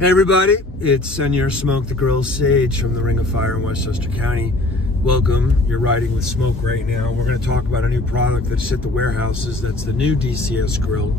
Hey everybody, it's Senor Smoke the Grill Sage from the Ring of Fire in Westchester County. Welcome, you're riding with smoke right now. We're going to talk about a new product that's hit the warehouses. That's the new DCS grill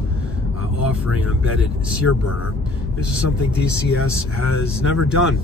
uh, offering an embedded sear burner. This is something DCS has never done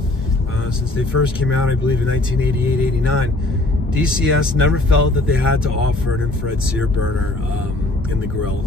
uh, since they first came out, I believe in 1988-89. DCS never felt that they had to offer an infrared sear burner um, in the grill.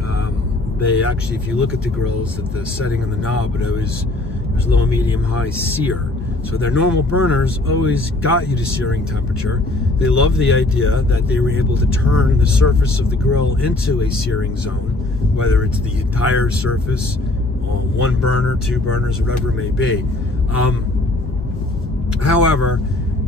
Um, they actually, if you look at the grills, at the setting on the knob, it always it was low, medium, high sear. So their normal burners always got you to searing temperature. They loved the idea that they were able to turn the surface of the grill into a searing zone, whether it's the entire surface, one burner, two burners, whatever it may be. Um, however,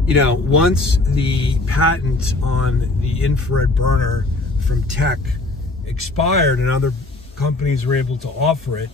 you know, once the patent on the infrared burner from TEC expired and other companies were able to offer it,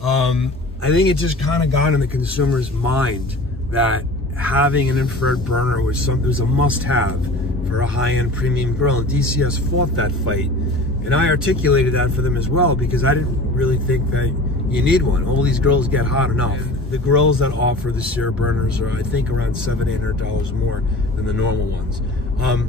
um, I think it just kind of got in the consumer's mind that having an infrared burner was something was a must-have for a high-end premium grill. And DCS fought that fight, and I articulated that for them as well because I didn't really think that you need one. All these grills get hot enough. The grills that offer the sear burners are, I think, around seven, eight hundred dollars more than the normal ones. Um,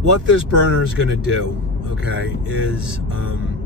what this burner is going to do, okay, is um,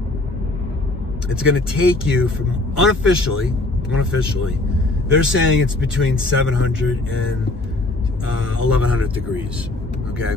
it's going to take you from unofficially, unofficially, they're saying it's between 700 and uh, 1100 degrees. Okay,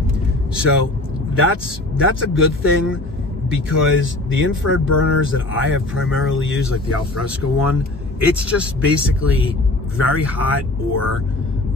so that's that's a good thing because the infrared burners that I have primarily used, like the Alfresco one, it's just basically very hot or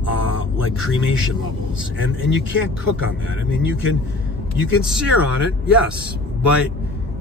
uh, like cremation levels, and and you can't cook on that. I mean, you can you can sear on it, yes, but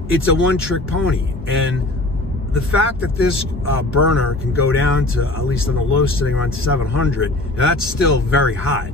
it's a one trick pony. And the fact that this uh, burner can go down to, at least on the low sitting around 700, that's still very hot.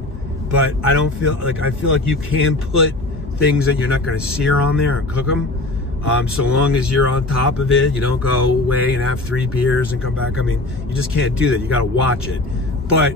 But I don't feel like, I feel like you can put things that you're not going to sear on there and cook them. Um, so long as you're on top of it, you don't go away and have three beers and come back. I mean, you just can't do that. You got to watch it. But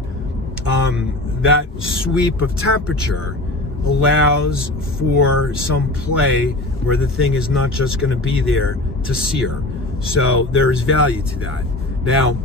um, that sweep of temperature allows for some play where the thing is not just going to be there to sear. So there is value to that. Now,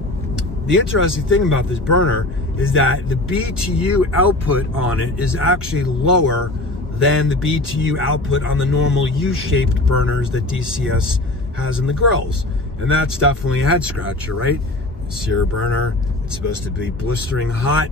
the interesting thing about this burner is that the BTU output on it is actually lower than the BTU output on the normal U-shaped burners that DCS has in the grills. And that's definitely a head scratcher, right? Sear burner, it's supposed to be blistering hot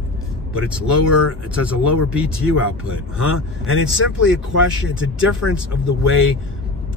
but it's lower, it has a lower BTU output, huh? And it's simply a question, it's a difference of the way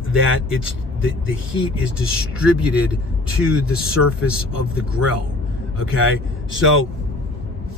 that it's the, the heat is distributed to the surface of the grill, okay? So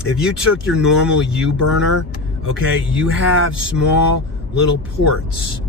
if you took your normal U burner, okay, you have small little ports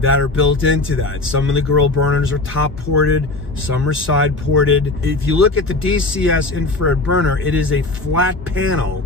that are built into that. Some of the grill burners are top ported, some are side ported. If you look at the DCS infrared burner, it is a flat panel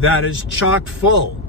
that is chock full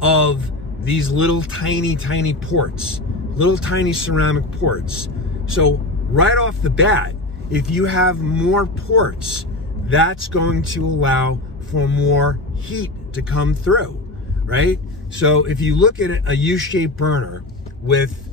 of these little tiny, tiny ports, little tiny ceramic ports. So right off the bat, if you have more ports, that's going to allow for more heat to come through, right? So if you look at a U-shaped burner with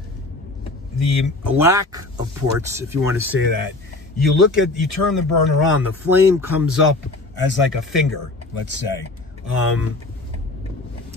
the lack of ports, if you want to say that, you look at, you turn the burner on, the flame comes up as like a finger, let's say. Um,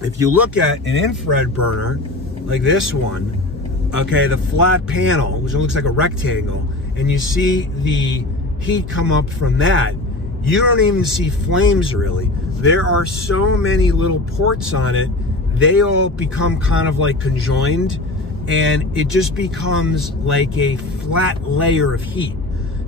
if you look at an infrared burner, like this one, okay, the flat panel, which looks like a rectangle, and you see the heat come up from that, you don't even see flames really. There are so many little ports on it, they all become kind of like conjoined, and it just becomes like a flat layer of heat.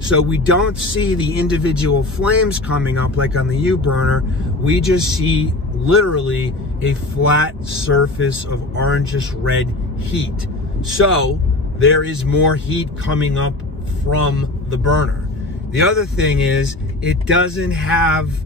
So we don't see the individual flames coming up like on the U-burner. We just see literally a flat surface of orangish red heat. So there is more heat coming up from the burner. The other thing is it doesn't have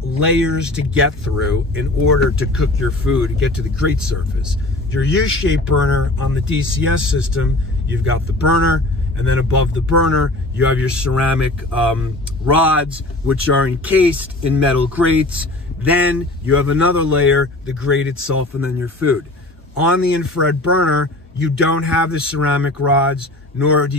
layers to get through in order to cook your food, to get to the grate surface. Your U-shaped burner on the DCS system, you've got the burner, and then above the burner, you have your ceramic um, rods, which are encased in metal grates. Then you have another layer, the grate itself, and then your food. On the infrared burner, you don't have the ceramic rods, nor do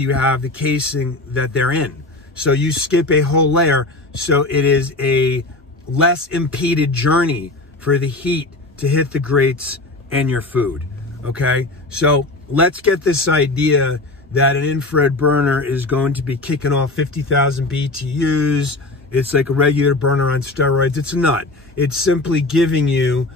you have the casing that they're in. So you skip a whole layer. So it is a less impeded journey for the heat to hit the grates and your food. Okay. So let's get this idea that an infrared burner is going to be kicking off 50,000 BTUs. It's like a regular burner on steroids. It's not. It's simply giving you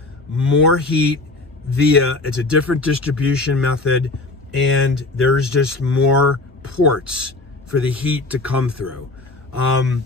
more heat via, it's a different distribution method, and there's just more ports for the heat to come through. Um,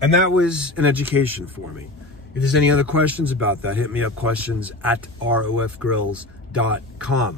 and that was an education for me. If there's any other questions about that, hit me up questions at rofgrills.com.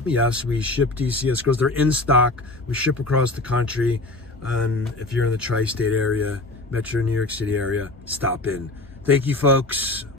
Yes, we ship DCS grills. They're in stock. We ship across the country. And if you're in the tri-state area, Metro New York City area, stop in. Thank you, folks.